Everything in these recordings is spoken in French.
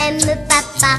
aime papa.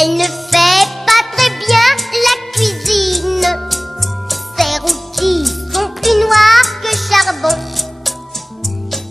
Elle ne fait pas très bien la cuisine. Ses rôtis sont plus noirs que charbon.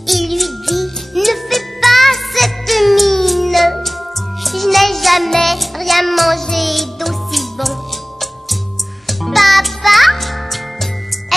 Il lui dit, ne fais pas cette mine. Je n'ai jamais rien mangé d'aussi bon. Papa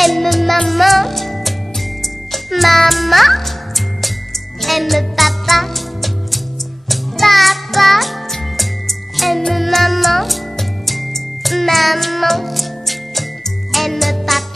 aime maman. Maman aime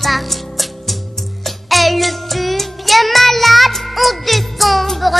Elle fut bien malade en décembre.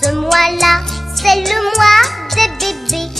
Ce mois-là, c'est le mois des bébés.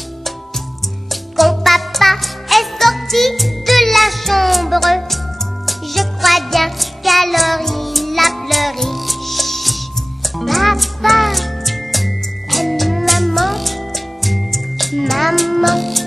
Quand papa est sorti de la chambre, je crois bien qu'alors il a pleuré. Papa aime maman, maman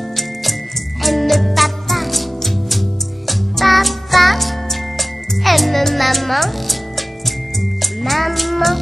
mamma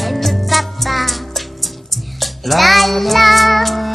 e mio papà. La la.